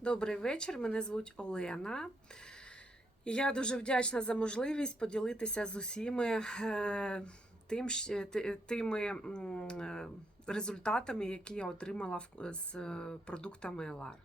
Добрий вечір, мене звуть Олена. Я дуже вдячна за можливість поділитися з усіми е, тим, тими е, результатами, які я отримала з е, продуктами Лар.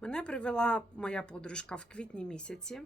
Мене привела моя подружка в квітні місяці.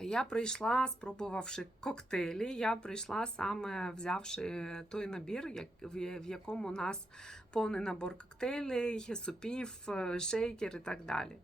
Я прийшла, спробувавши коктейлі. Я прийшла саме взявши той набір, в в якому у нас повний набор коктейлей, супів, е, шейкер і так далі.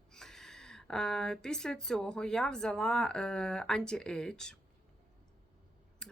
Е, Після цього я взяла анті-ейдж.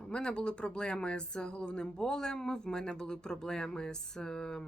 У мене були проблеми з головним болем, в мене були проблеми з е,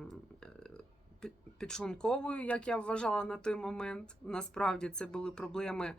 підшлунковою, як я вважала на той момент. Насправді це були проблеми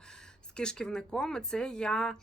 кишківником. Це я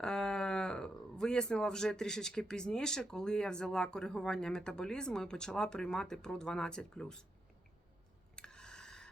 е, вияснила вже трішечки пізніше, коли я взяла коригування метаболізму і почала приймати про 12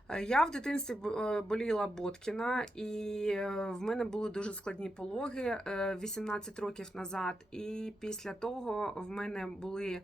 Е, Я в дитинстві е, боліла Боткіна, і е, в мене були дуже складні пологи е, 18 років назад. І після того в мене були.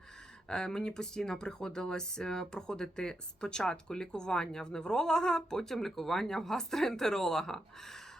Мені постійно приходилось проходити спочатку лікування в невролога, потім лікування в гастроентеролога.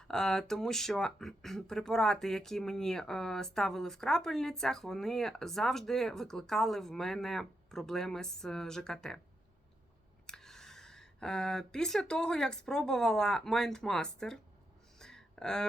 Е, Тому що препарати, які мені е, ставили в крапельницях, вони завжди викликали в мене проблеми з е, ЖКТ. Після того, як спробувала Mindmaster,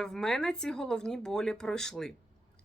в мене ці головні болі пройшли.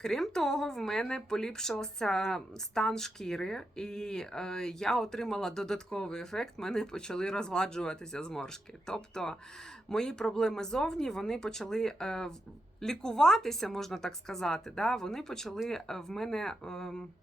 Крім того, в мене поліпшився стан шкіри, і е, я отримала додатковий ефект, в мене почали розгладжуватися зморшки. Тобто мої проблеми зовні вони почали е, лікуватися, можна так сказати. Да? Вони почали е, в мене ем,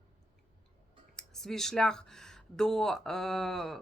свій шлях до е,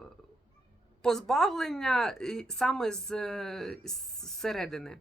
позбавлення саме з, е, середини.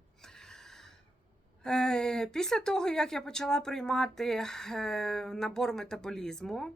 Е, Після того, як я почала приймати е, набор метаболізму,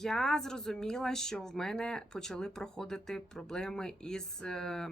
я зрозуміла, що в мене почали проходити проблеми із е,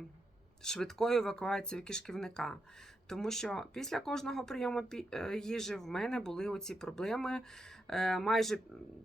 швидкою евакуацією кишківника. Тому що після кожного прийому їжі в мене були оці проблеми. Майже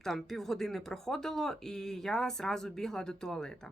там півгодини проходило, і я зразу бігла до туалета.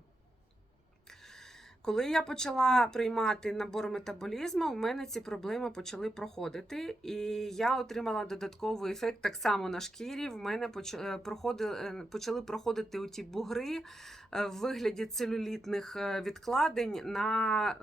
Коли я почала приймати набор метаболізму, в мене ці проблеми почали проходити, і я отримала додатковий ефект так само на шкірі. В мене е, е, почали проходити у ті бугри е, в вигляді целюлітних відкладень на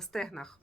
стегнах.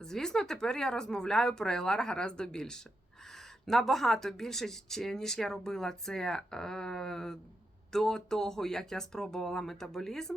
Звісно, тепер я розмовляю про ЕЛАР гораздо більше. Набагато більше, ніж я робила це до того, як я спробувала метаболізм.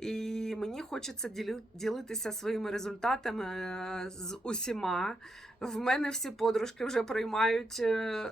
І мені хочеться ділитися своїми результатами е, з усіма. В мене всі подружки вже приймають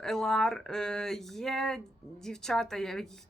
елар. Е, Є дівчата,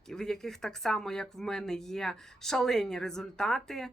в яких так само, як в мене, є шалені результати.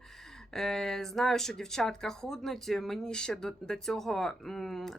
Е, Знаю, що дівчатка худнуть. Мені ще до, до цього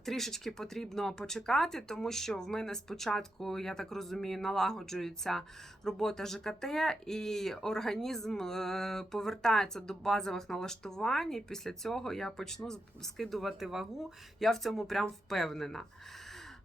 трішечки потрібно почекати, тому що в мене спочатку, я так розумію, налагоджується робота ЖКТ, і організм е, повертається до базових налаштувань. І після цього я почну скидувати вагу. Я в цьому прям впевнена.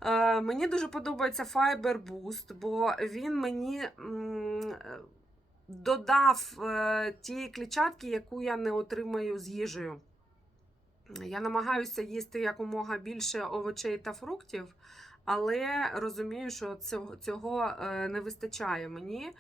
Е, Мені дуже подобається Fiber Boost, бо він мені додав е, ті клітчатки, яку я не отримаю з їжею. Я намагаюся їсти якомога більше овочей та фруктів, але розумію, що цього, е, не вистачає мені.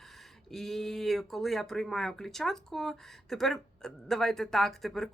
І коли я приймаю клітчатку, тепер давайте так, тепер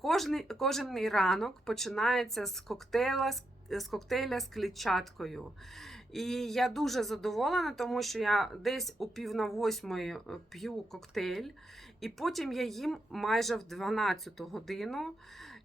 кожен мій ранок починається з коктейля, з, з коктейля з клітчаткою. І я дуже задоволена, тому що я десь у пів на восьмої е, п'ю коктейль, і потім я їм майже в 12 годину.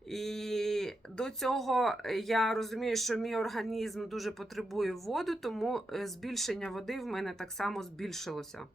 І до цього я розумію, що мій організм дуже потребує воду, тому е, збільшення води в мене так само збільшилося.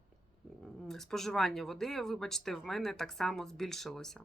Споживання води, вибачте, в мене так само збільшилося.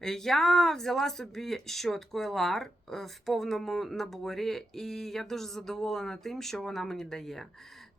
Я взяла собі щотку LR е, в повному наборі, і я дуже задоволена тим, що вона мені дає.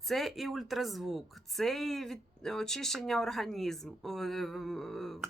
Це і ультразвук, це і від... очищення організму, е,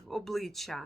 обличчя,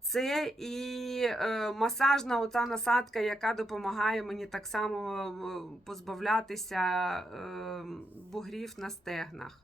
це і е, масажна оця насадка, яка допомагає мені так само е, позбавлятися е, бугрів на стегнах.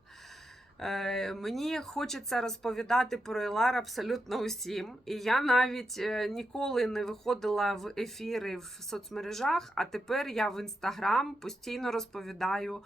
Е, Мені хочеться розповідати про Елар абсолютно усім. І я навіть е, ніколи не виходила в ефіри в соцмережах, а тепер я в інстаграм постійно розповідаю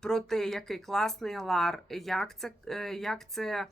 про те, який класний Елар, як це, е, як це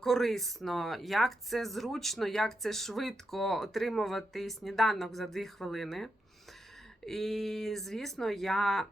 корисно, як це зручно, як це швидко отримувати сніданок за 2 хвилини. І, звісно, я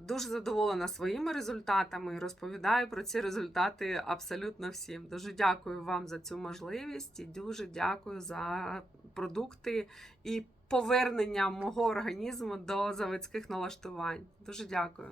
дуже задоволена своїми результатами і розповідаю про ці результати абсолютно всім. Дуже дякую вам за цю можливість і дуже дякую за продукти і повернення мого організму до заводських налаштувань. Дуже дякую.